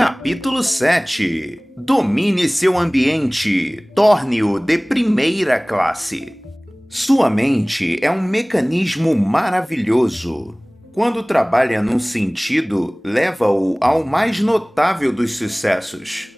Capítulo 7 Domine seu ambiente, torne-o de primeira classe. Sua mente é um mecanismo maravilhoso. Quando trabalha num sentido, leva-o ao mais notável dos sucessos.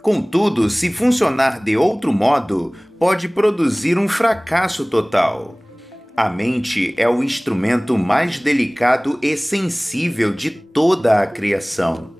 Contudo, se funcionar de outro modo, pode produzir um fracasso total. A mente é o instrumento mais delicado e sensível de toda a criação.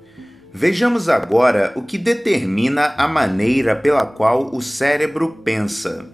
Vejamos agora o que determina a maneira pela qual o cérebro pensa.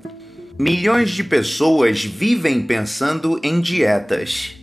Milhões de pessoas vivem pensando em dietas.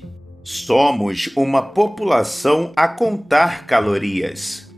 Somos uma população a contar calorias.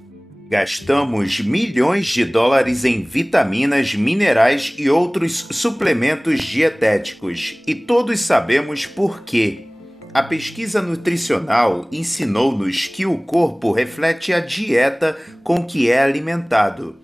Gastamos milhões de dólares em vitaminas, minerais e outros suplementos dietéticos, e todos sabemos por quê. A pesquisa nutricional ensinou-nos que o corpo reflete a dieta com que é alimentado.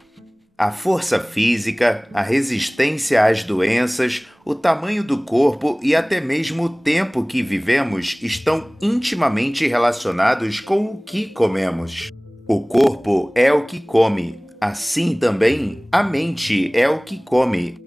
A força física, a resistência às doenças, o tamanho do corpo e até mesmo o tempo que vivemos estão intimamente relacionados com o que comemos. O corpo é o que come, assim também a mente é o que come.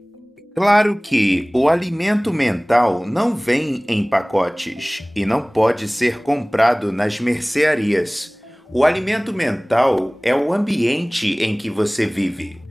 Claro que o alimento mental não vem em pacotes e não pode ser comprado nas mercearias. O alimento mental é o ambiente em que você vive.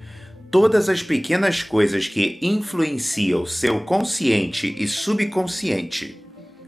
Todas as pequenas coisas que influenciam seu consciente e subconsciente.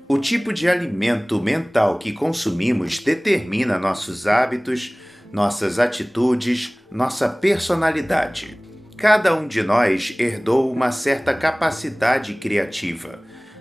O tipo de alimento mental que consumimos determina nossos hábitos, nossas atitudes, nossa personalidade. Cada um de nós herdou uma certa capacidade criativa.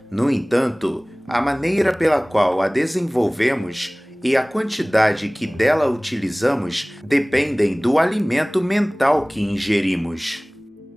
No entanto, a maneira pela qual a desenvolvemos e a quantidade que dela utilizamos dependem do alimento mental que ingerimos.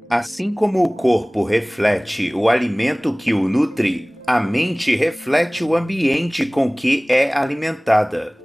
Assim como o corpo reflete o alimento que o nutre, a mente reflete o ambiente com que é alimentada.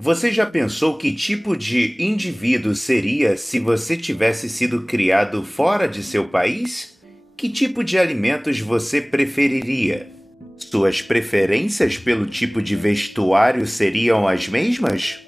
Você já pensou que tipo de indivíduo seria se você tivesse sido criado fora de seu país? Que tipo de alimentos você preferiria? Suas preferências pelo tipo de vestuário seriam as mesmas?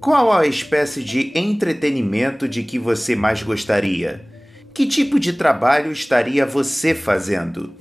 Qual a espécie de entretenimento de que você mais gostaria? Que tipo de trabalho estaria você fazendo?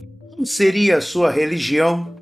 Seria a sua religião?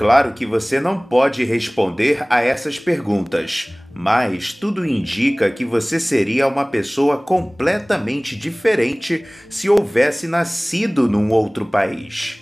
Claro que você não pode responder a essas perguntas, mas tudo indica que você seria uma pessoa completamente diferente se houvesse nascido num outro país.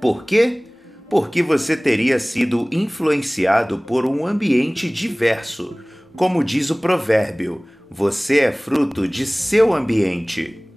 Por quê? Porque você teria sido influenciado por um ambiente diverso. Como diz o provérbio, você é fruto de seu ambiente.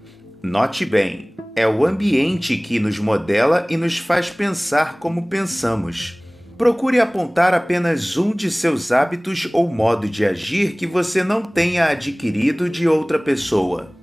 Note bem, é o ambiente que nos modela e nos faz pensar como pensamos. Procure apontar apenas um de seus hábitos ou modo de agir que você não tenha adquirido de outra pessoa.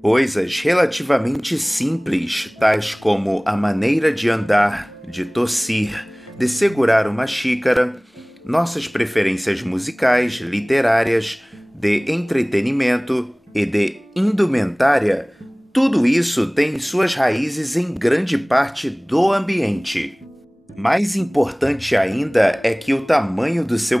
Coisas relativamente simples, tais como a maneira de andar, de tossir, de segurar uma xícara, nossas preferências musicais, literárias, de entretenimento e de indumentária tudo isso tem suas raízes em grande parte do ambiente. Mais importante ainda é que o tamanho do seu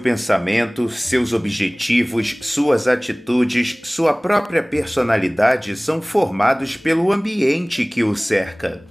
pensamento, seus objetivos, suas atitudes, sua própria personalidade são formados pelo ambiente que o cerca.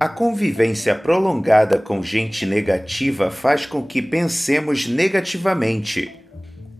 A convivência prolongada com gente negativa faz com que pensemos negativamente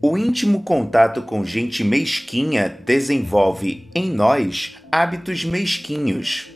o íntimo contato com gente mesquinha desenvolve em nós hábitos mesquinhos.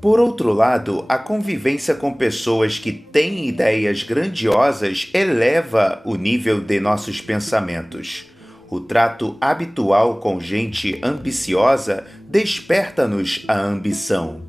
Por outro lado, a convivência com pessoas que têm ideias grandiosas eleva o nível de nossos pensamentos. O trato habitual com gente ambiciosa desperta-nos a ambição.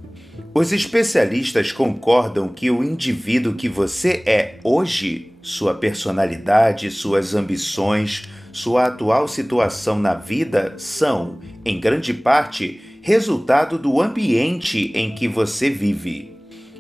Os especialistas concordam que o indivíduo que você é hoje, sua personalidade, suas ambições, sua atual situação na vida são, em grande parte, resultado do ambiente em que você vive.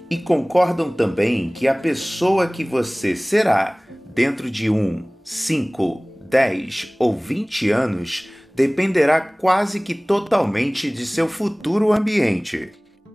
E concordam também que a pessoa que você será dentro de um, cinco, dez ou vinte anos dependerá quase que totalmente de seu futuro ambiente.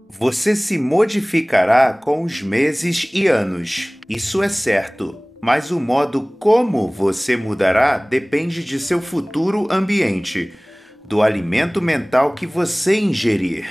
Você se modificará com os meses e anos, isso é certo, mas o modo como você mudará depende de seu futuro ambiente. Do alimento mental que você ingerir.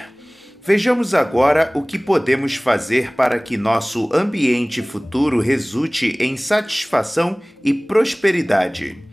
Vejamos agora o que podemos fazer para que nosso ambiente futuro resulte em satisfação e prosperidade.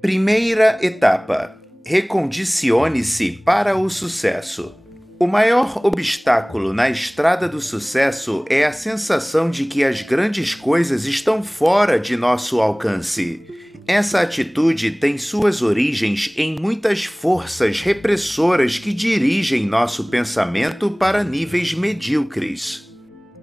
Primeira etapa: recondicione-se para o sucesso. O maior obstáculo na estrada do sucesso é a sensação de que as grandes coisas estão fora de nosso alcance. Essa atitude tem suas origens em muitas forças repressoras que dirigem nosso pensamento para níveis medíocres.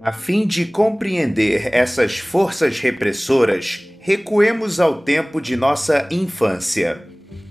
A fim de compreender essas forças repressoras, recuemos ao tempo de nossa infância.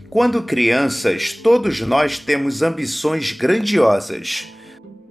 Quando crianças, todos nós temos ambições grandiosas.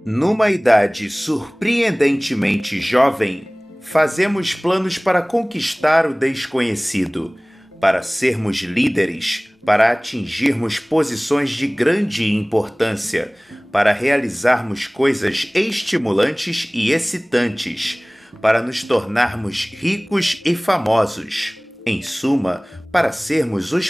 Numa idade surpreendentemente jovem, fazemos planos para conquistar o desconhecido, para sermos líderes, para atingirmos posições de grande importância, para realizarmos coisas estimulantes e excitantes, para nos tornarmos ricos e famosos. Em suma, para sermos os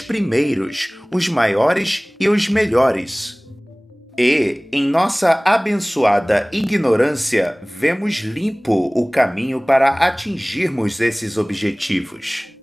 primeiros, os maiores e os melhores. E, em nossa abençoada ignorância, vemos limpo o caminho para atingirmos esses objetivos.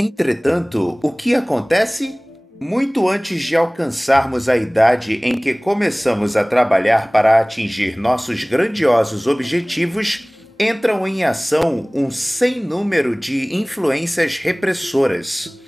Entretanto, o que acontece? Muito antes de alcançarmos a idade em que começamos a trabalhar para atingir nossos grandiosos objetivos, entram em ação um sem número de influências repressoras.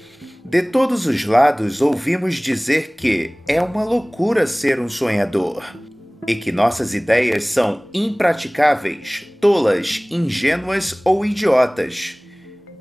De todos os lados ouvimos dizer que é uma loucura ser um sonhador e que nossas ideias são impraticáveis, tolas, ingênuas ou idiotas.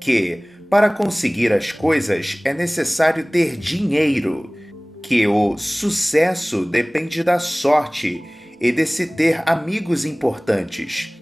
Que, para conseguir as coisas, é necessário ter dinheiro. Que o sucesso depende da sorte e de se ter amigos importantes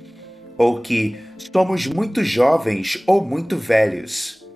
ou que somos muito jovens ou muito velhos.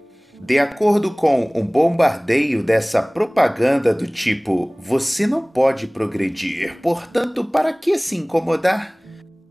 De acordo com um bombardeio dessa propaganda do tipo você não pode progredir, portanto, para que se incomodar?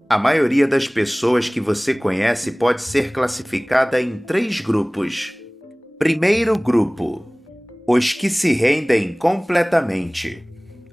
A maioria das pessoas que você conhece pode ser classificada em três grupos. Primeiro grupo: os que se rendem completamente.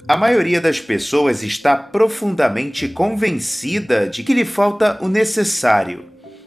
A maioria das pessoas está profundamente convencida de que lhe falta o necessário,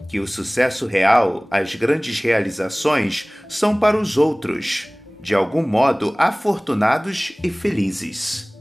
que o sucesso real, as grandes realizações, são para os outros, de algum modo afortunados e felizes.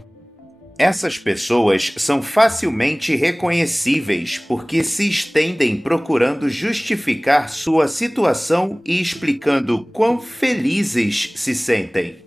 Essas pessoas são facilmente reconhecíveis porque se estendem procurando justificar sua situação e explicando quão felizes se sentem.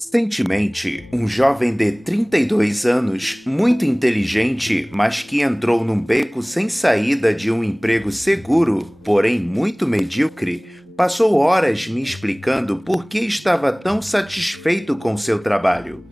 Recentemente, um jovem de 32 anos, muito inteligente, mas que entrou num beco sem saída de um emprego seguro, porém muito medíocre, passou horas me explicando por que estava tão satisfeito com seu trabalho.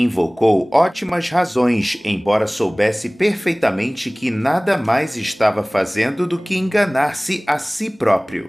Invocou ótimas razões, embora soubesse perfeitamente que nada mais estava fazendo do que enganar-se a si próprio.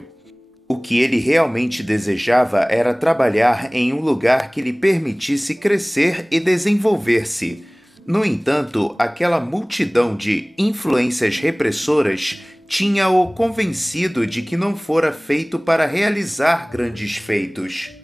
O que ele realmente desejava era trabalhar em um lugar que lhe permitisse crescer e desenvolver-se. No entanto, aquela multidão de influências repressoras tinha-o convencido de que não fora feito para realizar grandes feitos.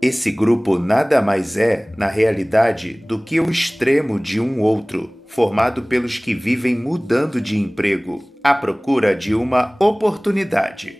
Esse grupo nada mais é, na realidade, do que o extremo de um outro, formado pelos que vivem mudando de emprego, à procura de uma oportunidade.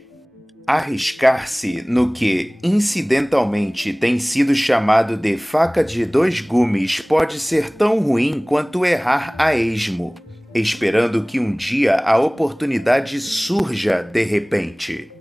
Arriscar-se no que, incidentalmente, tem sido chamado de faca de dois gumes pode ser tão ruim quanto errar a esmo, esperando que um dia a oportunidade surja de repente.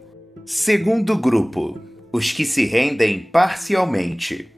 Segundo grupo: os que se rendem parcialmente.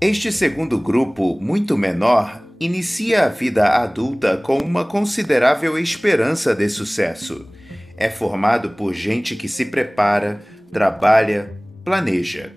Este segundo grupo, muito menor, inicia a vida adulta com uma considerável esperança de sucesso é formado por gente que se prepara, trabalha, planeja.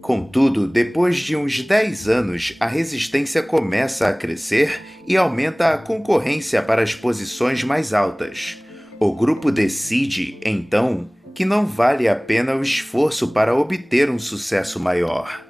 Contudo, depois de uns 10 anos, a resistência começa a crescer e aumenta a concorrência para as posições mais altas. O grupo decide, então, que não vale a pena o esforço para obter um sucesso maior.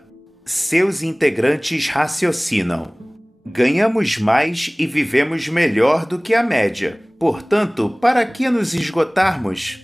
Seus integrantes raciocinam: ganhamos mais e vivemos melhor do que a média. Portanto, para que nos esgotarmos?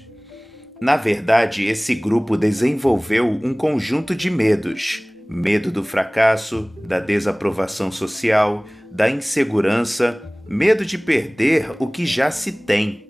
Na verdade, esse grupo desenvolveu um conjunto de medos, Medo do fracasso, da desaprovação social, da insegurança, medo de perder o que já se tem.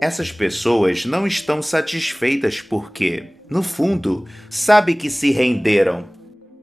Essas pessoas não estão satisfeitas porque, no fundo, sabe que se renderam.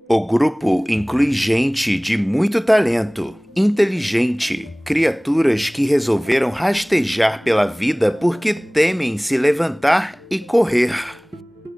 O grupo inclui gente de muito talento, inteligente, criaturas que resolveram rastejar pela vida porque temem se levantar e correr.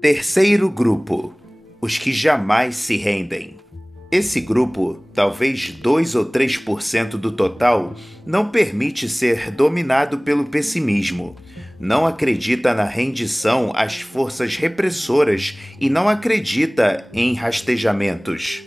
Terceiro grupo: os que jamais se rendem. Esse grupo, talvez 2 ou 3% do total, não permite ser dominado pelo pessimismo, não acredita na rendição às forças repressoras e não acredita em rastejamentos.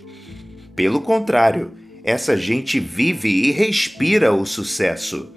Pelo contrário, essa gente vive e respira o sucesso.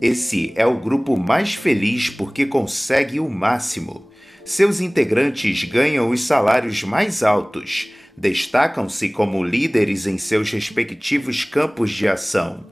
Esse é o grupo mais feliz porque consegue o máximo. Seus integrantes ganham os salários mais altos destacam-se como líderes em seus respectivos campos de ação.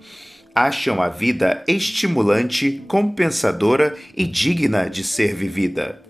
Acham a vida estimulante, compensadora e digna de ser vivida.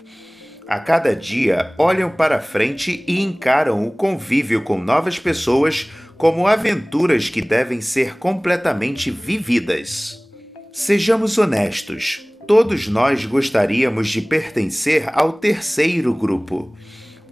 A cada dia olham para frente e encaram o convívio com novas pessoas como aventuras que devem ser completamente vividas. Sejamos honestos, todos nós gostaríamos de pertencer ao terceiro grupo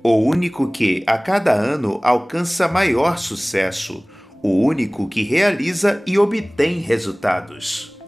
o único que, a cada ano, alcança maior sucesso, o único que realiza e obtém resultados.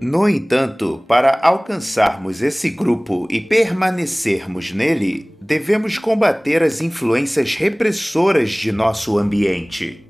No entanto, para alcançarmos esse grupo e permanecermos nele, devemos combater as influências repressoras de nosso ambiente.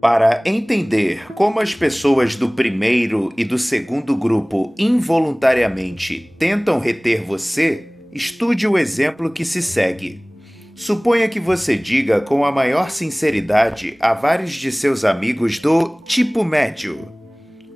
Para entender como as pessoas do primeiro e do segundo grupo involuntariamente tentam reter você, estude o exemplo que se segue. Suponha que você diga com a maior sinceridade a vários de seus amigos do tipo médio: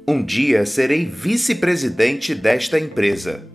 Um dia serei vice-presidente desta empresa.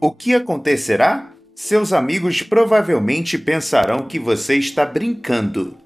O que acontecerá? Seus amigos provavelmente pensarão que você está brincando.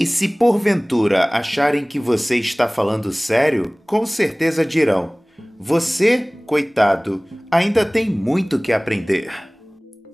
E se porventura acharem que você está falando sério, com certeza dirão: Você, coitado, ainda tem muito que aprender.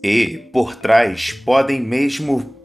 E por trás podem mesmo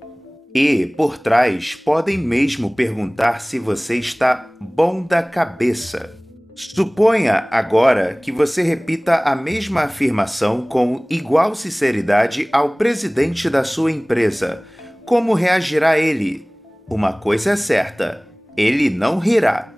e por trás podem mesmo perguntar se você está bom da cabeça. Suponha agora que você repita a mesma afirmação com igual sinceridade ao presidente da sua empresa. Como reagirá ele? Uma coisa é certa: ele não rirá.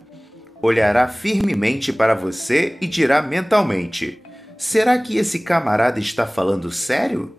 Olhará firmemente para você e dirá mentalmente: Será que esse camarada está falando sério?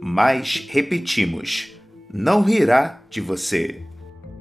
Mas repetimos: não rirá de você.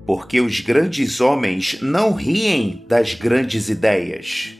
Porque os grandes homens não riem das grandes ideias.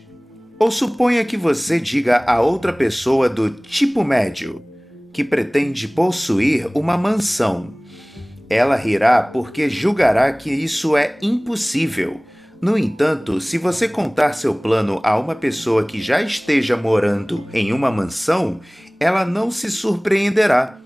Ou suponha que você diga a outra pessoa do tipo médio que pretende possuir uma mansão. Ela rirá porque julgará que isso é impossível no entanto, se você contar seu plano a uma pessoa que já esteja morando em uma mansão, ela não se surpreenderá.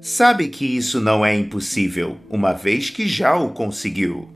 Sabe que isso não é impossível, uma vez que já o conseguiu.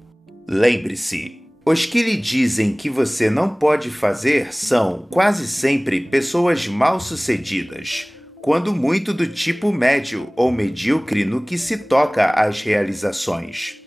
Lembre-se, os que lhe dizem que você não pode fazer são, quase sempre, pessoas mal-sucedidas, quando muito do tipo médio ou medíocre no que se toca às realizações.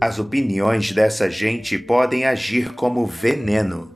As opiniões dessa gente podem agir como veneno.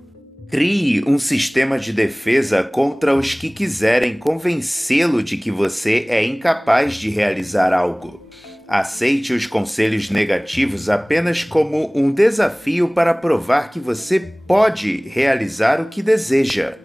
Crie um sistema de defesa contra os que quiserem convencê-lo de que você é incapaz de realizar algo. Aceite os conselhos negativos apenas como um desafio para provar que você pode realizar o que deseja.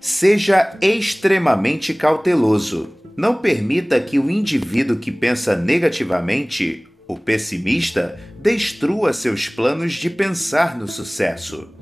Seja extremamente cauteloso. Não permita que o indivíduo que pensa negativamente o pessimista destrua seus planos de pensar no sucesso.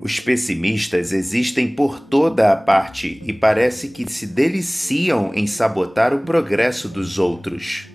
Os pessimistas existem por toda a parte e parece que se deliciam em sabotar o progresso dos outros.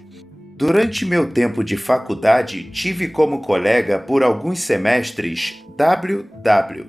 Durante meu tempo de faculdade, tive como colega por alguns semestres WW.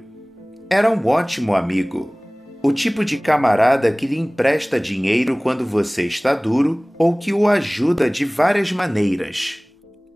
Era um ótimo amigo, o tipo de camarada que lhe empresta dinheiro quando você está duro ou que o ajuda de várias maneiras.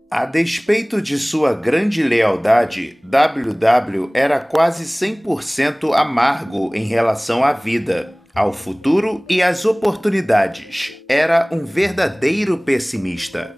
A despeito de sua grande lealdade, WW era quase 100% amargo em relação à vida, ao futuro e às oportunidades. Era um verdadeiro pessimista.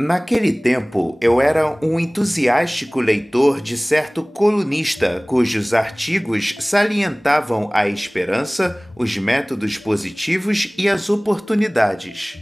Naquele tempo, eu era um entusiástico leitor de certo colunista cujos artigos salientavam a esperança, os métodos positivos e as oportunidades.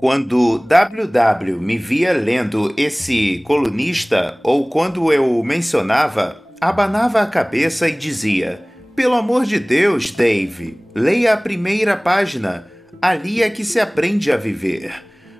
Quando WW me via lendo esse colunista ou quando eu mencionava, abanava a cabeça e dizia: Pelo amor de Deus, Dave, leia a primeira página. Ali é que se aprende a viver.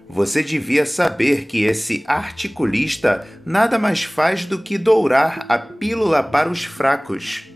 Você devia saber que esse articulista nada mais faz do que dourar a pílula para os fracos.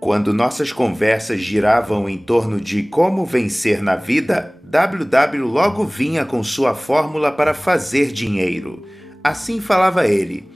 Quando nossas conversas giravam em torno de como vencer na vida, WW logo vinha com sua fórmula para fazer dinheiro. Assim falava ele: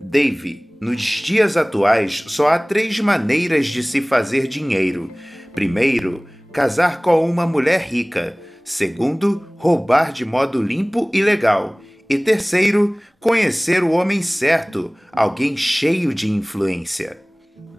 Dave, nos dias atuais só há três maneiras de se fazer dinheiro. Primeiro, casar com uma mulher rica. Segundo, roubar de modo limpo e legal. E terceiro, conhecer o homem certo, alguém cheio de influência.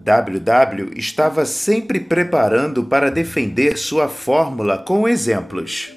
WW estava sempre preparando para defender sua fórmula com exemplos.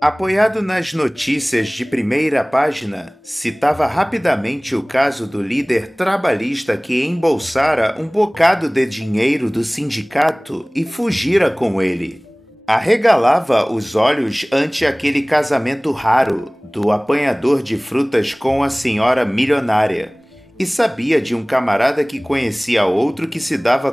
Apoiado nas notícias de primeira página, citava rapidamente o caso do líder trabalhista que embolsara um bocado de dinheiro do sindicato e fugira com ele. Arregalava os olhos ante aquele casamento raro do apanhador de frutas com a senhora milionária. E sabia de um camarada que conhecia outro que se dava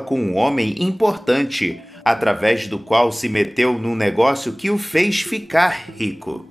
com um homem importante, através do qual se meteu num negócio que o fez ficar rico.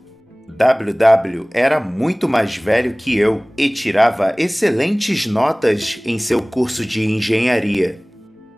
WW era muito mais velho que eu e tirava excelentes notas em seu curso de engenharia.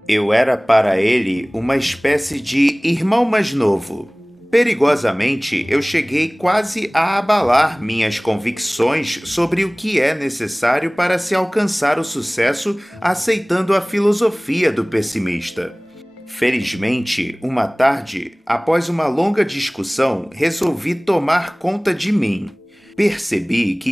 Eu era para ele uma espécie de irmão mais novo. Perigosamente, eu cheguei quase a abalar minhas convicções sobre o que é necessário para se alcançar o sucesso aceitando a filosofia do pessimista. Felizmente, uma tarde, após uma longa discussão, resolvi tomar conta de mim. Percebi que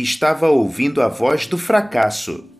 estava ouvindo a voz do fracasso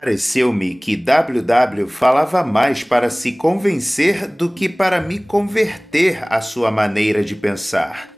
Pareceu-me que WW falava mais para se convencer do que para me converter à sua maneira de pensar.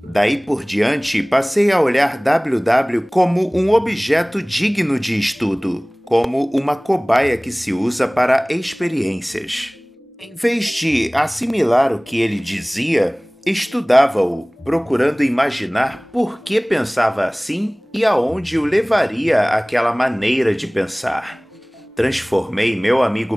Daí por diante, passei a olhar WW como um objeto digno de estudo, como uma cobaia que se usa para experiências. Em vez de assimilar o que ele dizia, Estudava-o, procurando imaginar por que pensava assim e aonde o levaria aquela maneira de pensar. Transformei meu amigo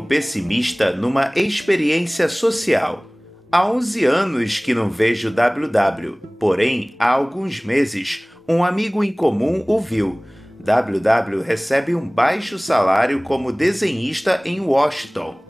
pessimista numa experiência social. Há 11 anos que não vejo WW, porém, há alguns meses, um amigo em comum o viu. WW recebe um baixo salário como desenhista em Washington.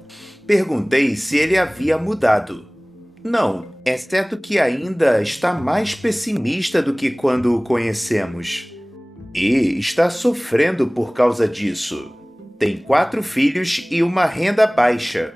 Perguntei se ele havia mudado. Não, exceto que ainda está mais pessimista do que quando o conhecemos. E está sofrendo por causa disso. Tem quatro filhos e uma renda baixa.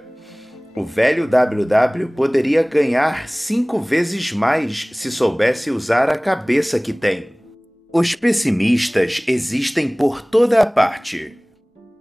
O velho WW poderia ganhar cinco vezes mais se soubesse usar a cabeça que tem. Os pessimistas existem por toda a parte.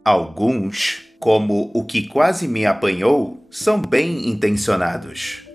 Alguns, como o que quase me apanhou, são bem intencionados.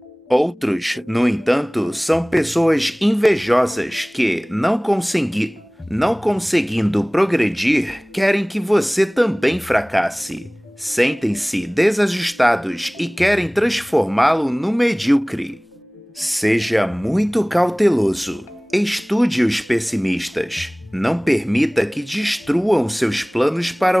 Outros, no entanto, são pessoas invejosas que, não, consegui não conseguindo progredir, querem que você também fracasse. Sentem-se desajustados e querem transformá-lo no medíocre. Seja muito cauteloso. Estude os pessimistas. Não permita que destruam seus planos para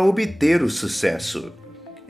obter o sucesso.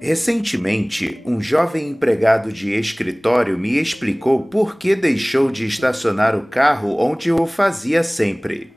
Recentemente, um jovem empregado de escritório me explicou por que deixou de estacionar o carro onde o fazia sempre.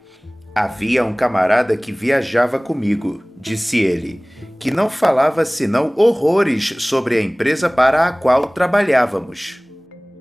Havia um camarada que viajava comigo, disse ele, que não falava senão horrores sobre a empresa para a qual trabalhávamos.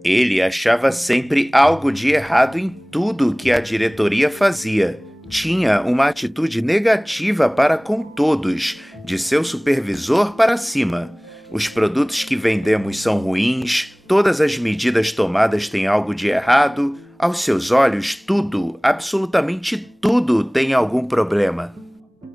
Ele achava sempre algo de errado em tudo que a diretoria fazia. Tinha uma atitude negativa para com todos de seu supervisor para cima. Os produtos que vendemos são ruins, todas as medidas tomadas têm algo de errado, aos seus olhos, tudo, absolutamente tudo tem algum problema.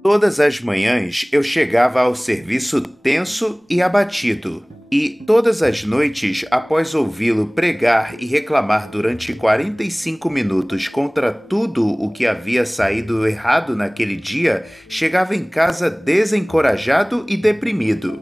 Todas as manhãs eu chegava ao serviço tenso e abatido. E todas as noites, após ouvi-lo pregar e reclamar durante 45 minutos contra tudo o que havia saído errado naquele dia, chegava em casa desencorajado e deprimido.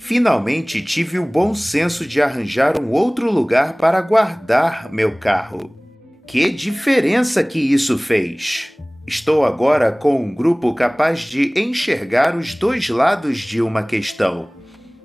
Finalmente tive o bom senso de arranjar um outro lugar para guardar meu carro. Que diferença que isso fez! Estou agora com um grupo capaz de enxergar os dois lados de uma questão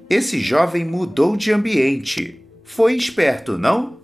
esse jovem mudou de ambiente. Foi esperto, não?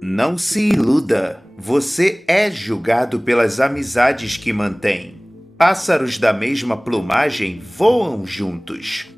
Não se iluda. Você é julgado pelas amizades que mantém. Pássaros da mesma plumagem voam juntos.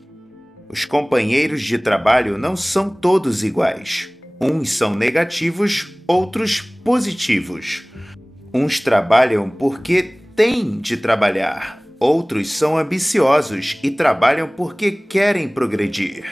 Os companheiros de trabalho não são todos iguais. Uns são negativos, outros positivos. Uns trabalham porque têm de trabalhar, Outros são ambiciosos e trabalham porque querem progredir.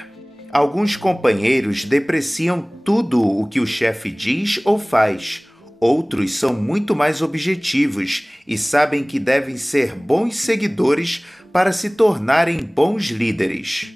Alguns companheiros depreciam tudo o que o chefe diz ou faz. Outros são muito mais objetivos e sabem que devem ser bons seguidores para se tornarem bons líderes.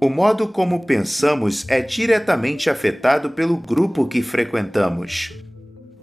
O modo como pensamos é diretamente afetado pelo grupo que frequentamos.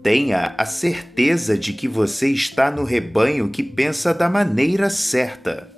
Tenha a certeza de que você está no rebanho que pensa da maneira certa.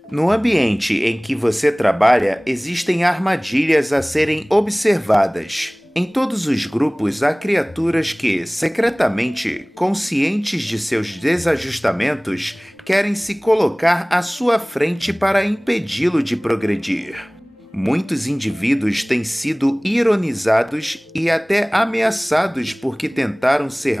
No ambiente em que você trabalha, existem armadilhas a serem observadas. Em todos os grupos há criaturas que, secretamente, conscientes de seus desajustamentos, querem se colocar à sua frente para impedi-lo de progredir. Muitos indivíduos têm sido ironizados e até ameaçados porque tentaram ser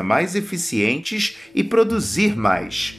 mais eficientes e produzir mais.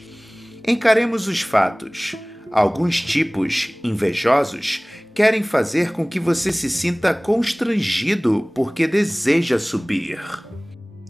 Encaremos os fatos. Alguns tipos, invejosos, querem fazer com que você se sinta constrangido porque deseja subir.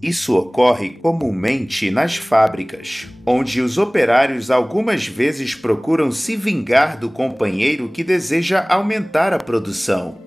Isso ocorre comumente nas fábricas, onde os operários algumas vezes procuram se vingar do companheiro que deseja aumentar a produção.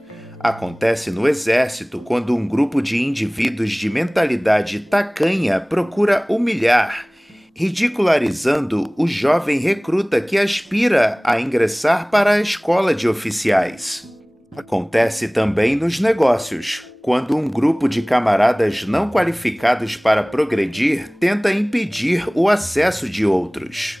Acontece no exército quando um grupo de indivíduos de mentalidade tacanha procura humilhar, ridicularizando o jovem recruta que aspira a ingressar para a escola de oficiais. Acontece também nos negócios, quando um grupo de camaradas não qualificados para progredir tenta impedir o acesso de outros.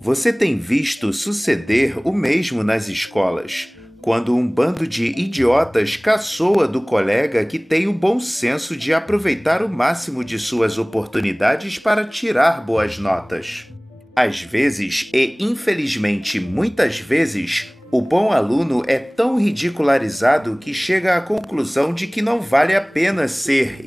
Você tem visto suceder o mesmo nas escolas, quando um bando de idiotas caçoa do colega que tem o bom senso de aproveitar o máximo de suas oportunidades para tirar boas notas. Às vezes, e infelizmente muitas vezes, o bom aluno é tão ridicularizado que chega à conclusão de que não vale a pena ser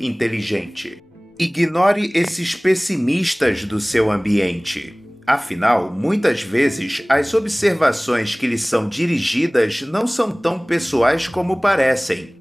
inteligente. Ignore esses pessimistas do seu ambiente. Afinal, muitas vezes as observações que lhes são dirigidas não são tão pessoais como parecem.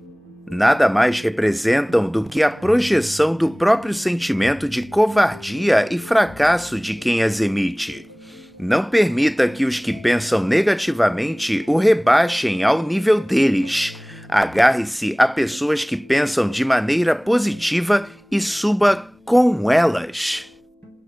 Nada mais representam do que a projeção do próprio sentimento de covardia e fracasso de quem as emite. Não permita que os que pensam negativamente o rebaixem ao nível deles. Agarre-se a pessoas que pensam de maneira positiva e suba com elas.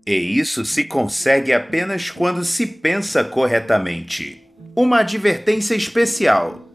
E isso se consegue apenas quando se pensa corretamente. Uma advertência especial: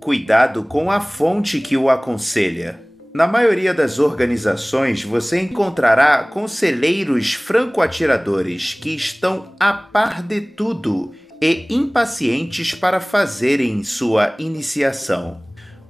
cuidado com a fonte que o aconselha. Na maioria das organizações, você encontrará conselheiros franco-atiradores que estão a par de tudo e impacientes para fazerem sua iniciação.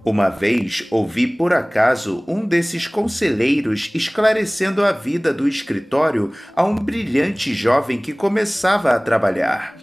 Uma vez ouvi por acaso um desses conselheiros esclarecendo a vida do escritório a um brilhante jovem que começava a trabalhar.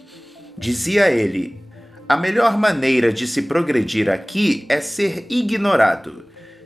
Dizia ele: A melhor maneira de se progredir aqui é ser ignorado.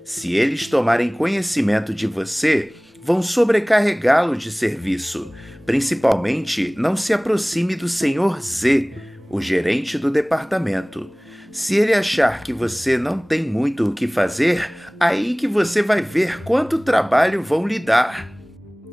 Se eles tomarem conhecimento de você, vão sobrecarregá-lo de serviço. Principalmente, não se aproxime do Sr. Z, o gerente do departamento. Se ele achar que você não tem muito o que fazer, aí que você vai ver quanto trabalho vão lhe dar.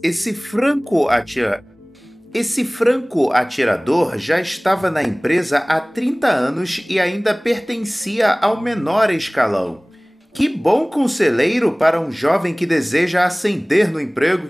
Esse franco atira... Esse franco atirador já estava na empresa há 30 anos e ainda pertencia ao menor escalão. Que bom conselheiro para um jovem que deseja ascender no emprego.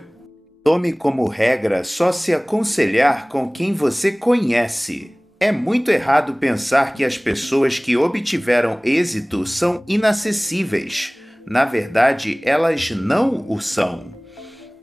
Tome como regra só se aconselhar com quem você conhece. É muito errado pensar que as pessoas que obtiveram êxito são inacessíveis. Na verdade, elas não o são.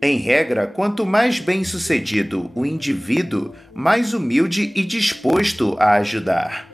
Em regra, quanto mais bem-sucedido o indivíduo, mais humilde e disposto a ajudar.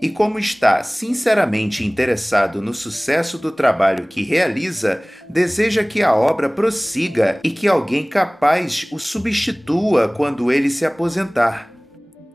E como está sinceramente interessado no sucesso do trabalho que realiza, deseja que a obra prossiga e que alguém capaz o substitua quando ele se aposentar.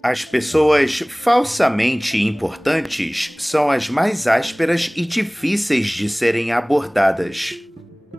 As pessoas falsamente importantes são as mais ásperas e difíceis de serem abordadas.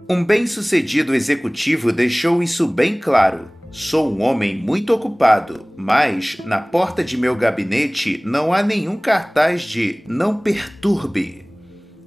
Um bem-sucedido executivo deixou isso bem claro. Sou um homem muito ocupado, mas na porta de meu gabinete não há nenhum cartaz de não perturbe.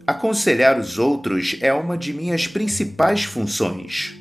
Aconselhar os outros é uma de minhas principais funções.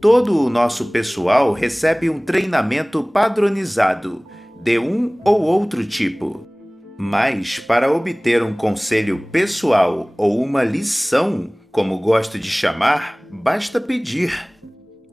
Todo o nosso pessoal recebe um treinamento padronizado de um ou outro tipo. Mas, para obter um conselho pessoal ou uma lição, como gosto de chamar, basta pedir.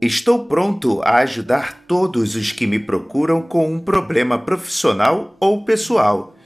Estou pronto a ajudar todos os que me procuram com um problema profissional ou pessoal.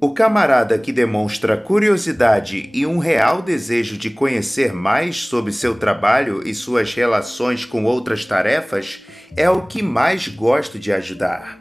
O camarada que demonstra curiosidade e um real desejo de conhecer mais sobre seu trabalho e suas relações com outras tarefas é o que mais gosto de ajudar.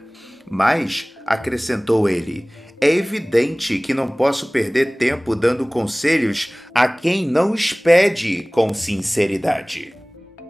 Mas, acrescentou ele, é evidente que não posso perder tempo dando conselhos a quem não os pede com sinceridade.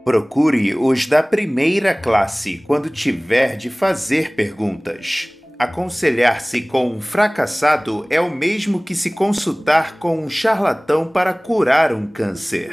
Procure os da primeira classe quando tiver de fazer perguntas. Aconselhar-se com um fracassado é o mesmo que se consultar com um charlatão para curar um câncer.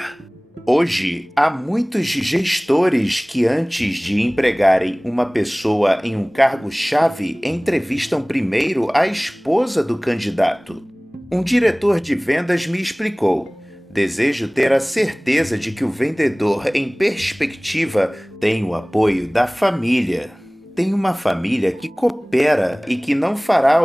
Hoje, há muitos gestores que, antes de empregarem uma pessoa em um cargo-chave, entrevistam primeiro a esposa do candidato. Um diretor de vendas me explicou. Desejo ter a certeza de que o vendedor, em perspectiva, tem o apoio da família. Tem uma família que coopera e que não fará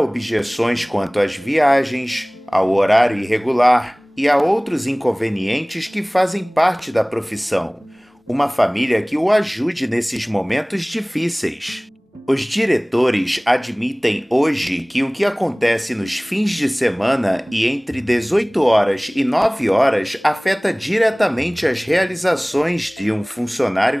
objeções quanto às viagens, ao horário irregular e a outros inconvenientes que fazem parte da profissão. Uma família que o ajude nesses momentos difíceis. Os diretores admitem hoje que o que acontece nos fins de semana e entre 18 horas e 9 horas afeta diretamente as realizações de um funcionário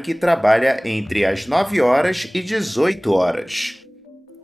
que trabalha entre as 9 horas e 18 horas.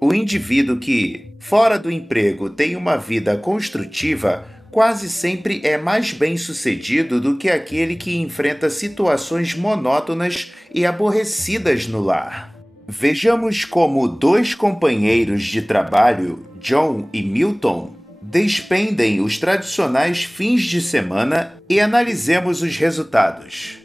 O indivíduo que, fora do emprego, tem uma vida construtiva quase sempre é mais bem sucedido do que aquele que enfrenta situações monótonas e aborrecidas no lar. Vejamos como dois companheiros de trabalho, John e Milton, despendem os tradicionais fins de semana e analisemos os resultados.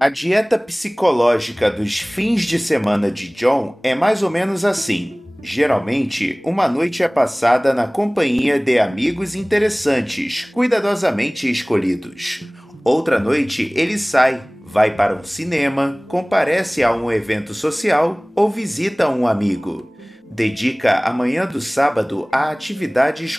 A dieta psicológica dos fins de semana de John é mais ou menos assim. Geralmente, uma noite é passada na companhia de amigos interessantes, cuidadosamente escolhidos. Outra noite, ele sai, vai para um cinema, comparece a um evento social ou visita um amigo. Dedica a manhã do sábado a atividades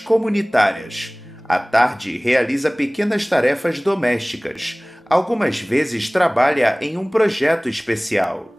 comunitárias. À tarde, realiza pequenas tarefas domésticas. Algumas vezes trabalha em um projeto especial.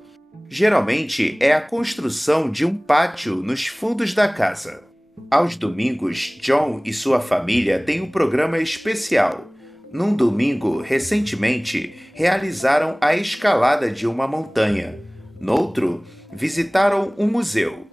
Geralmente é a construção de um pátio nos fundos da casa. Aos domingos, John e sua família têm um programa especial. Num domingo, recentemente, realizaram a escalada de uma montanha. Noutro, visitaram um museu.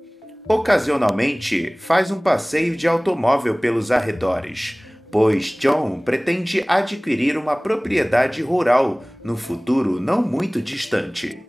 Ocasionalmente, faz um passeio de automóvel pelos arredores, pois John pretende adquirir uma propriedade rural no futuro não muito distante.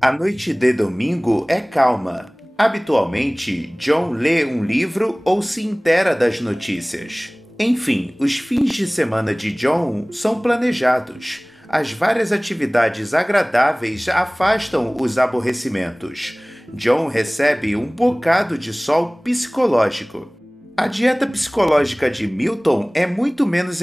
A noite de domingo é calma. Habitualmente, John lê um livro ou se intera das notícias. Enfim, os fins de semana de John são planejados. As várias atividades agradáveis afastam os aborrecimentos. John recebe um bocado de sol psicológico. A dieta psicológica de Milton é muito menos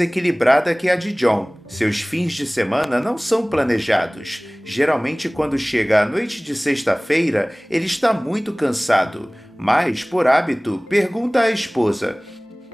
equilibrada que a de John. Seus fins de semana não são planejados. Geralmente, quando chega a noite de sexta-feira, ele está muito cansado, mas, por hábito, pergunta à esposa: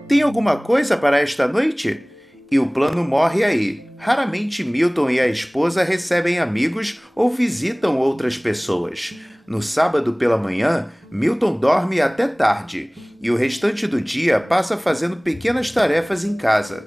Tem alguma coisa para esta noite? E o plano morre aí. Raramente Milton e a esposa recebem amigos ou visitam outras pessoas. No sábado pela manhã, Milton dorme até tarde e o restante do dia passa fazendo pequenas tarefas em casa.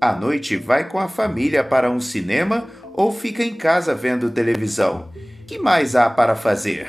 À noite, vai com a família para um cinema ou fica em casa vendo televisão. Que mais há para fazer?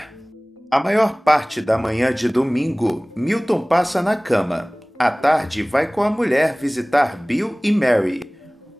A maior parte da manhã de domingo, Milton passa na cama. À tarde, vai com a mulher visitar Bill e Mary.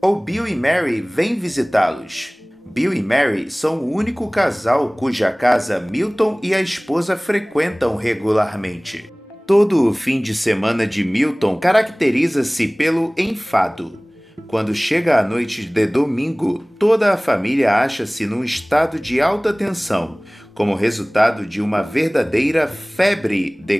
Ou Bill e Mary vêm visitá-los. Bill e Mary são o único casal cuja casa Milton e a esposa frequentam regularmente. Todo o fim de semana de Milton caracteriza-se pelo enfado. Quando chega a noite de domingo, toda a família acha-se num estado de alta tensão, como resultado de uma verdadeira febre de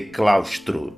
claustro.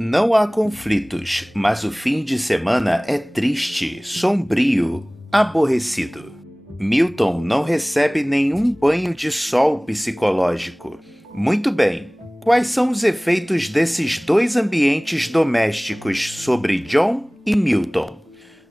Não há conflitos, mas o fim de semana é triste, sombrio, aborrecido. Milton não recebe nenhum banho de sol psicológico. Muito bem, quais são os efeitos desses dois ambientes domésticos sobre John e Milton?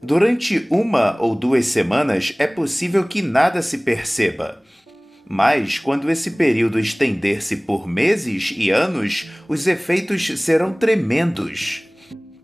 Durante uma ou duas semanas é possível que nada se perceba. Mas, quando esse período estender-se por meses e anos, os efeitos serão tremendos.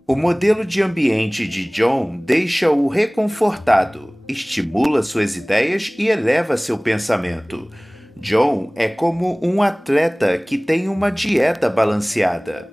O modelo de ambiente de John deixa-o reconfortado, estimula suas ideias e eleva seu pensamento. John é como um atleta que tem uma dieta balanceada.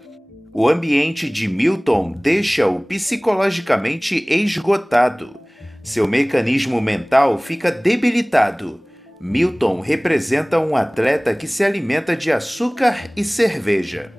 O ambiente de Milton deixa-o psicologicamente esgotado. Seu mecanismo mental fica debilitado. Milton representa um atleta que se alimenta de açúcar e cerveja.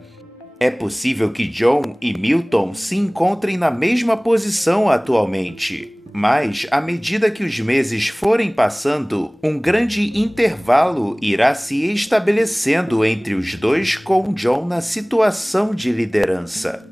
É possível que John e Milton se encontrem na mesma posição atualmente, mas à medida que os meses forem passando, um grande intervalo irá se estabelecendo entre os dois, com John na situação de liderança.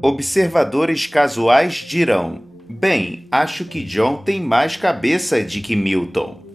Observadores casuais dirão: Bem, acho que John tem mais cabeça de que Milton.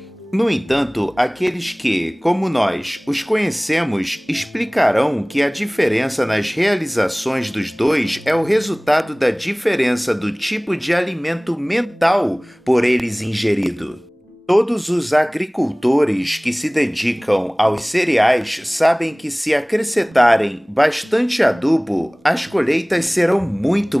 No entanto, aqueles que, como nós, os conhecemos explicarão que a diferença nas realizações dos dois é o resultado da diferença do tipo de alimento mental por eles ingerido. Todos os agricultores que se dedicam aos cereais sabem que, se acrescentarem bastante adubo, as colheitas serão muito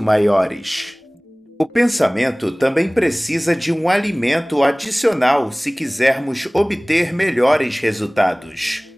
maiores. O pensamento também precisa de um alimento adicional se quisermos obter melhores resultados.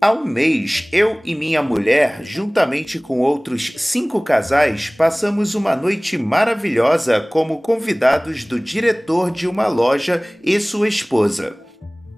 Há um mês, eu e minha mulher, juntamente com outros cinco casais, passamos uma noite maravilhosa como convidados do diretor de uma loja e sua esposa.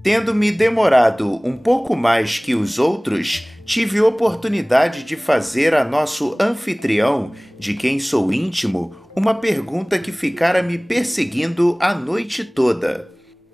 Tendo me demorado um pouco mais que os outros, tive oportunidade de fazer a nosso anfitrião, de quem sou íntimo, uma pergunta que ficara me perseguindo a noite toda.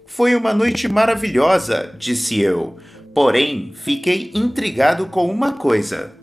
Foi uma noite maravilhosa, disse eu, porém fiquei intrigado com uma coisa.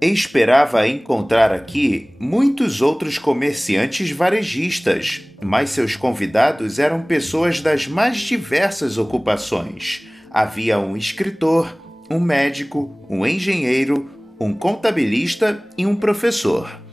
Esperava encontrar aqui muitos outros comerciantes varejistas, mas seus convidados eram pessoas das mais diversas ocupações. Havia um escritor, um médico, um engenheiro, um contabilista e um professor.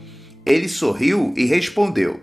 Ele sorriu e respondeu: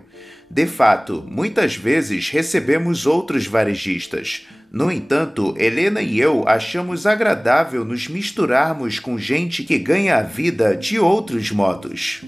De fato, muitas vezes recebemos outros varejistas. No entanto, Helena e eu achamos agradável nos misturarmos com gente que ganha a vida de outros modos.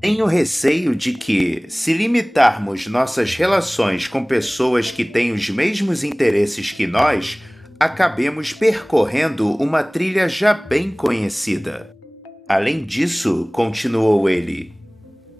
Tenho receio de que, se limitarmos nossas relações com pessoas que têm os mesmos interesses que nós, acabemos percorrendo uma trilha já bem conhecida. Além disso, continuou ele,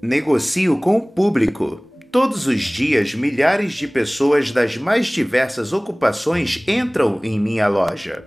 Negocio com o público. Todos os dias, milhares de pessoas das mais diversas ocupações entram em minha loja.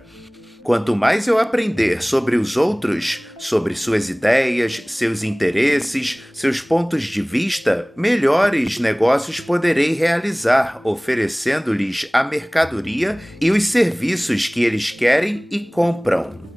Quanto mais eu aprender sobre os outros, sobre suas ideias, seus interesses, seus pontos de vista, melhores negócios poderei realizar, oferecendo-lhes a mercadoria e os serviços que eles querem e compram.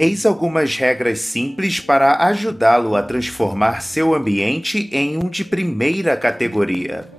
Eis algumas regras simples para ajudá-lo a transformar seu ambiente em um de primeira categoria.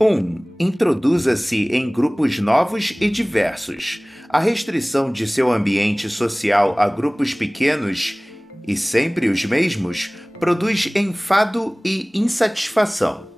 1. Um, Introduza-se em grupos novos e diversos. A restrição de seu ambiente social a grupos pequenos, e sempre os mesmos, produz enfado e insatisfação.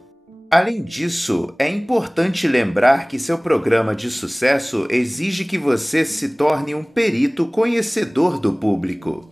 Além disso, é importante lembrar que seu programa de sucesso exige que você se torne um perito conhecedor do público.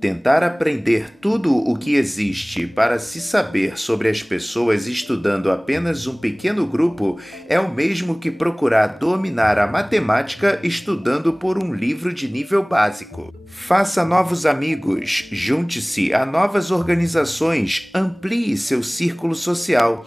Tentar aprender tudo o que existe para se saber sobre as pessoas estudando apenas um pequeno grupo é o mesmo que procurar dominar a matemática estudando por um livro de nível básico. Faça novos amigos, junte-se a novas organizações, amplie seu círculo social.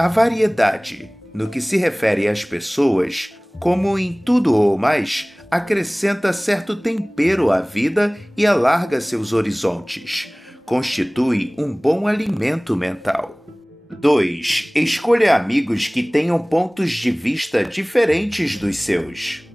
A variedade, no que se refere às pessoas, como em tudo ou mais, acrescenta certo tempero à vida e alarga seus horizontes. Constitui um bom alimento mental. 2. Escolha amigos que tenham pontos de vista diferentes dos seus.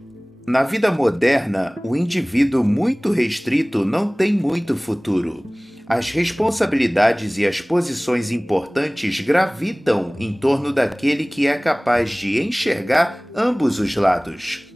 Na vida moderna, o indivíduo muito restrito não tem muito futuro. As responsabilidades e as posições importantes gravitam em torno daquele que é capaz de enxergar ambos os lados.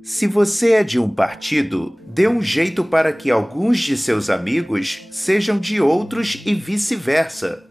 Se você é de um partido, dê um jeito para que alguns de seus amigos sejam de outros e vice-versa.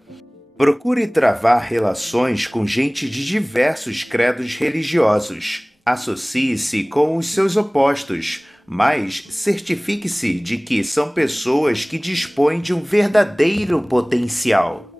Procure travar relações com gente de diversos credos religiosos. Associe-se com os seus opostos, mas certifique-se de que são pessoas que dispõem de um verdadeiro potencial.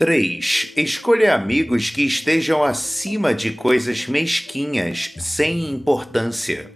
3. Escolha amigos que estejam acima de coisas mesquinhas, sem importância.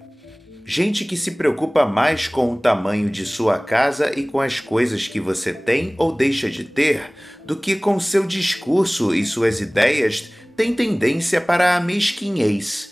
Gente que se preocupa mais com o tamanho de sua casa e com as coisas que você tem ou deixa de ter, do que com seu discurso e suas ideias tem tendência para a mesquinhez.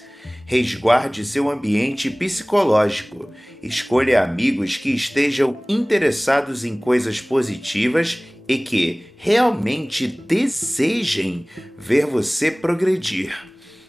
Resguarde seu ambiente psicológico. Escolha amigos que estejam interessados em coisas positivas e que realmente desejem ver você progredir.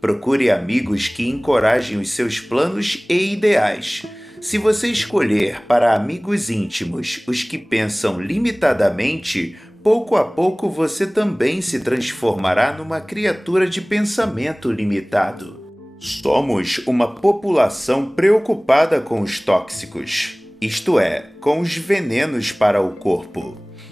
Procure amigos que encorajem os seus planos e ideais. Se você escolher para amigos íntimos os que pensam limitadamente, pouco a pouco você também se transformará numa criatura de pensamento limitado. Somos uma população preocupada com os tóxicos, isto é, com os venenos para o corpo.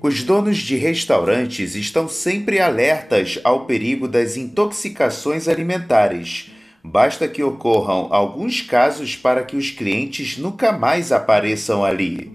Os donos de restaurantes estão sempre alertas ao perigo das intoxicações alimentares. Basta que ocorram alguns casos para que os clientes nunca mais apareçam ali.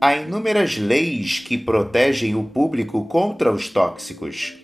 Há inúmeras leis que protegem o público contra os tóxicos.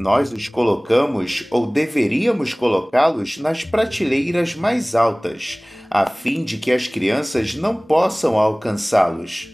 Nós os colocamos ou deveríamos colocá-los nas prateleiras mais altas, a fim de que as crianças não possam alcançá-los.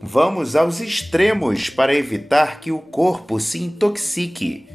Vamos aos extremos para evitar que o corpo se intoxique,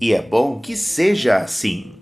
e é bom que seja assim.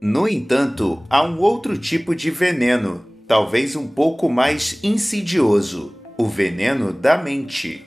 No entanto, há um outro tipo de veneno, talvez um pouco mais insidioso: o veneno da mente,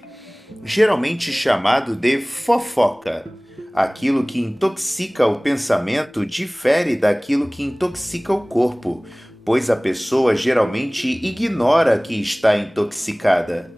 geralmente chamado de fofoca. Aquilo que intoxica o pensamento difere daquilo que intoxica o corpo, pois a pessoa geralmente ignora que está intoxicada.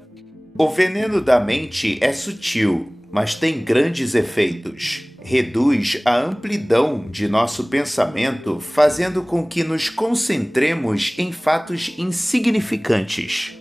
O veneno da mente é sutil, mas tem grandes efeitos. Reduz a amplidão de nosso pensamento, fazendo com que nos concentremos em fatos insignificantes.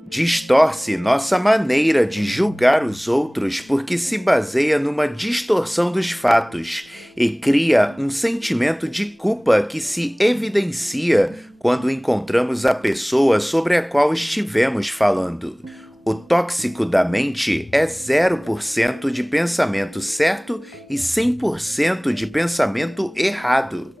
Distorce nossa maneira de julgar os outros porque se baseia numa distorção dos fatos e cria um sentimento de culpa que se evidencia quando encontramos a pessoa sobre a qual estivemos falando. O tóxico da mente é 0% de pensamento certo e 100% de pensamento errado.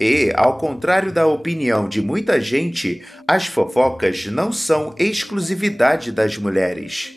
E, ao contrário da opinião de muita gente, as fofocas não são exclusividade das mulheres.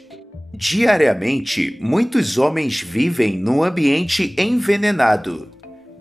Diariamente, muitos homens vivem num ambiente envenenado.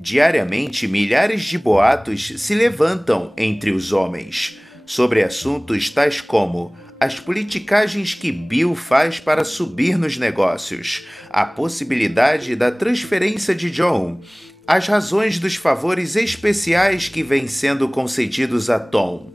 Diariamente, milhares de boatos se levantam entre os homens sobre assuntos tais como as politicagens que Bill faz para subir nos negócios, a possibilidade da transferência de John, as razões dos favores especiais que vêm sendo concedidos a Tom.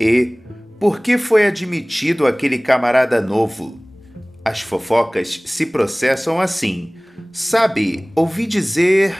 E por que foi admitido aquele camarada novo? As fofocas se processam assim. Sabe, ouvi dizer.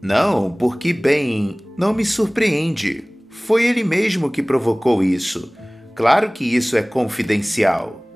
Não, porque, bem, não me surpreende. Foi ele mesmo que provocou isso. Claro que isso é confidencial.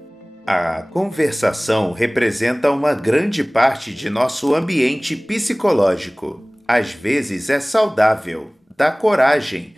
A conversação representa uma grande parte de nosso ambiente psicológico. Às vezes é saudável, dá coragem,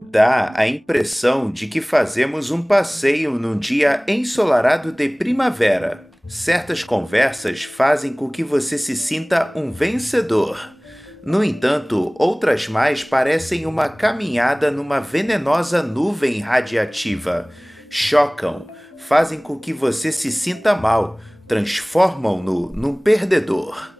dá a impressão de que fazemos um passeio num dia ensolarado de primavera. Certas conversas fazem com que você se sinta um vencedor. No entanto, outras mais parecem uma caminhada numa venenosa nuvem radiativa. Chocam, fazem com que você se sinta mal, transformam-no num perdedor.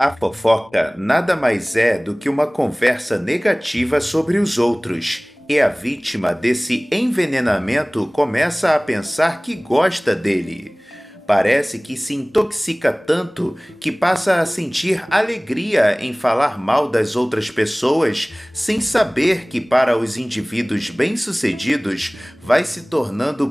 A fofoca nada mais é do que uma conversa negativa sobre os outros, e a vítima desse envenenamento começa a pensar que gosta dele. Parece que se intoxica tanto que passa a sentir alegria em falar mal das outras pessoas, sem saber que para os indivíduos bem-sucedidos vai se tornando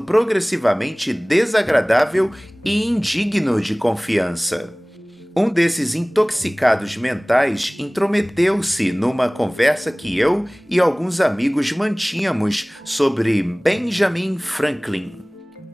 progressivamente desagradável e indigno de confiança. Um desses intoxicados mentais intrometeu-se numa conversa que eu e alguns amigos mantínhamos sobre Benjamin Franklin.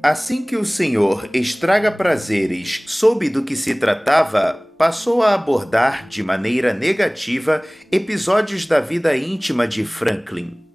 Assim que o senhor Estraga Prazeres soube do que se tratava, passou a abordar de maneira negativa episódios da vida íntima de Franklin.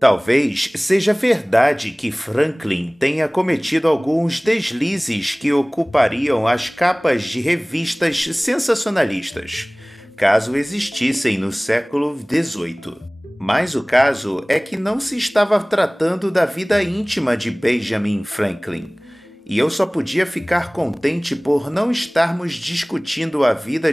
Talvez seja verdade que Franklin tenha cometido alguns deslizes que ocupariam as capas de revistas sensacionalistas, caso existissem no século XVIII. Mas o caso é que não se estava tratando da vida íntima de Benjamin Franklin. E eu só podia ficar contente por não estarmos discutindo a vida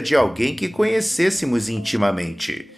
de alguém que conhecêssemos intimamente.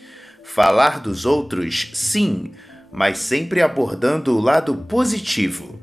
Falar dos outros, sim, mas sempre abordando o lado positivo.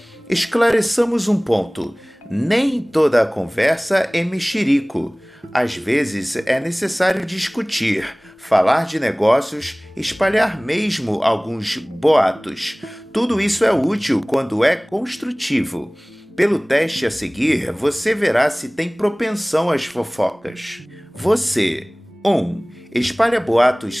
Esclareçamos um ponto: nem toda a conversa é mexerico. Às vezes é necessário discutir falar de negócios, espalhar mesmo alguns boatos. Tudo isso é útil quando é construtivo. Pelo teste a seguir, você verá se tem propensão às fofocas. Você 1. Um, espalha boatos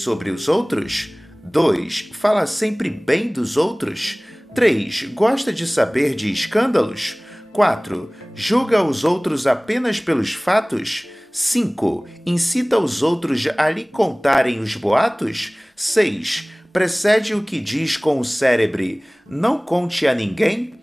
sobre os outros? 2. Fala sempre bem dos outros? 3. Gosta de saber de escândalos? 4. Julga os outros apenas pelos fatos? 5. Incita os outros a lhe contarem os boatos? 6. Precede o que diz com o cérebro: não conte a ninguém?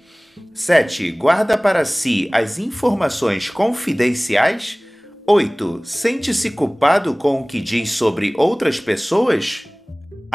7. Guarda para si as informações confidenciais? 8. Sente-se culpado com o que diz sobre outras pessoas?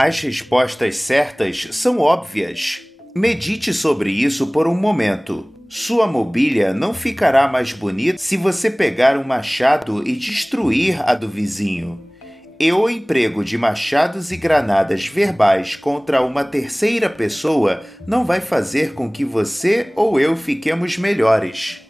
As respostas certas são óbvias. Medite sobre isso por um momento. Sua mobília não ficará mais bonita se você pegar um machado e destruir a do vizinho. E o emprego de machados e granadas verbais contra uma terceira pessoa não vai fazer com que você ou eu fiquemos melhores.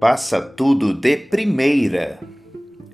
Faça tudo de primeira.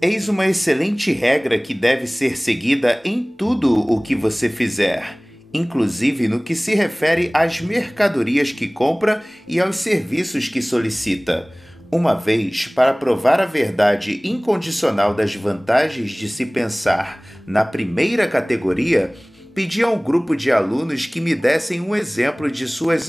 Eis uma excelente regra que deve ser seguida em tudo o que você fizer inclusive no que se refere às mercadorias que compra e aos serviços que solicita. Uma vez, para provar a verdade incondicional das vantagens de se pensar na primeira categoria, pedi a um grupo de alunos que me dessem um exemplo de suas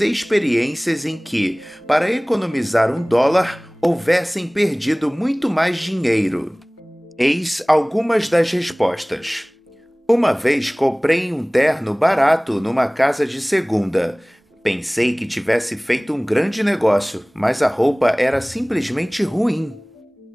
experiências em que, para economizar um dólar, houvessem perdido muito mais dinheiro. Eis algumas das respostas. Uma vez comprei um terno barato numa casa de segunda. Pensei que tivesse feito um grande negócio, mas a roupa era simplesmente ruim.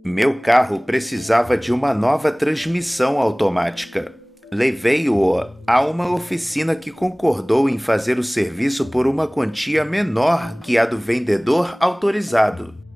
Meu carro precisava de uma nova transmissão automática. Levei-o a uma oficina que concordou em fazer o serviço por uma quantia menor que a do vendedor autorizado.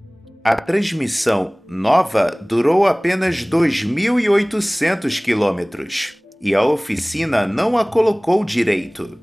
A transmissão nova durou apenas 2.800 quilômetros e a oficina não a colocou direito.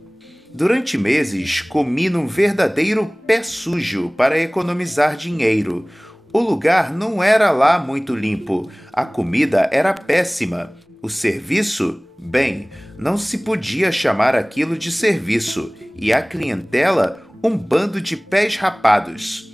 Durante meses, comi num verdadeiro pé sujo para economizar dinheiro. O lugar não era lá muito limpo, a comida era péssima. O serviço, bem, não se podia chamar aquilo de serviço, e a clientela, um bando de pés rapados.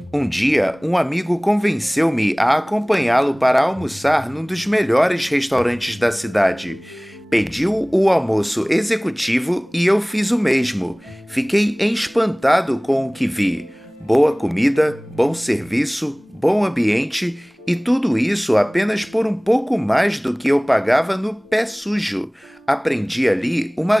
Um dia, um amigo convenceu-me a acompanhá-lo para almoçar num dos melhores restaurantes da cidade. Pediu o almoço executivo e eu fiz o mesmo. Fiquei espantado com o que vi. Boa comida, bom serviço, bom ambiente E tudo isso apenas por um pouco mais do que eu pagava no pé sujo. Aprendi ali uma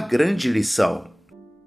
grande lição.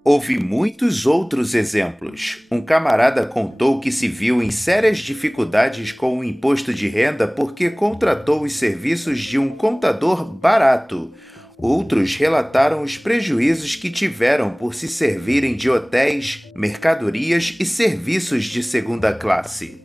Houve muitos outros exemplos. Um camarada contou que se viu em sérias dificuldades com o imposto de renda porque contratou os serviços de um contador barato. Outros relataram os prejuízos que tiveram por se servirem de hotéis, mercadorias e serviços de segunda classe.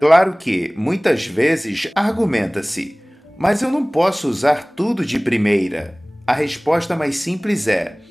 Claro que, muitas vezes, argumenta-se, mas eu não posso usar tudo de primeira. A resposta mais simples é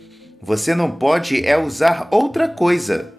você não pode é usar outra coisa.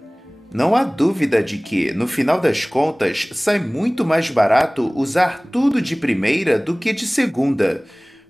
Não há dúvida de que, no final das contas, sai muito mais barato usar tudo de primeira do que de segunda.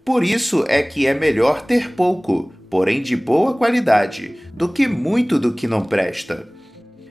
Por isso é que é melhor ter pouco, porém de boa qualidade, do que muito do que não presta.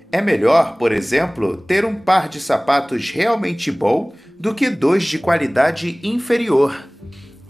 É melhor, por exemplo, ter um par de sapatos realmente bom do que dois de qualidade inferior.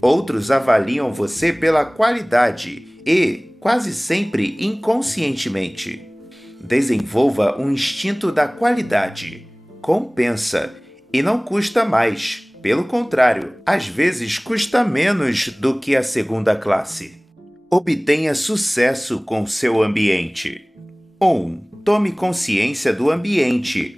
Outros avaliam você pela qualidade e, quase sempre inconscientemente. Desenvolva um instinto da qualidade. Compensa e não custa mais. Pelo contrário, às vezes custa menos do que a segunda classe. Obtenha sucesso com seu ambiente. 1. Um, tome consciência do ambiente.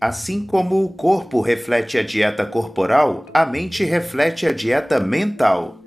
Assim como o corpo reflete a dieta corporal, a mente reflete a dieta mental.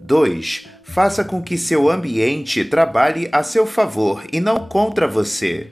2. Faça com que seu ambiente trabalhe a seu favor e não contra você.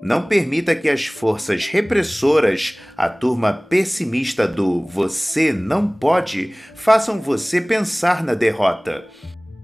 Não permita que as forças repressoras, a turma pessimista do você não pode, façam você pensar na derrota.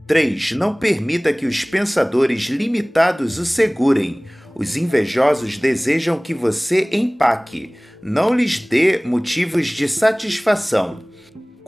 3. Não permita que os pensadores limitados o segurem. Os invejosos desejam que você empaque. Não lhes dê motivos de satisfação.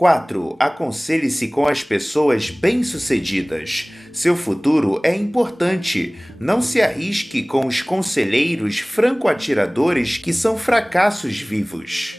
4. Aconselhe-se com as pessoas bem-sucedidas. Seu futuro é importante. Não se arrisque com os conselheiros franco-atiradores que são fracassos vivos.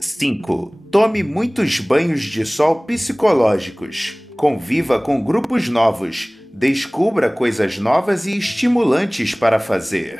5. Tome muitos banhos de sol psicológicos. Conviva com grupos novos. Descubra coisas novas e estimulantes para fazer.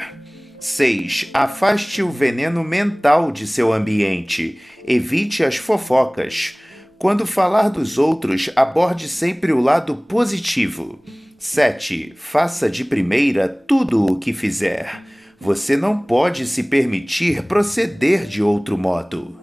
6. Afaste o veneno mental de seu ambiente. Evite as fofocas. Quando falar dos outros, aborde sempre o lado positivo. 7. Faça de primeira tudo o que fizer. Você não pode se permitir proceder de outro modo.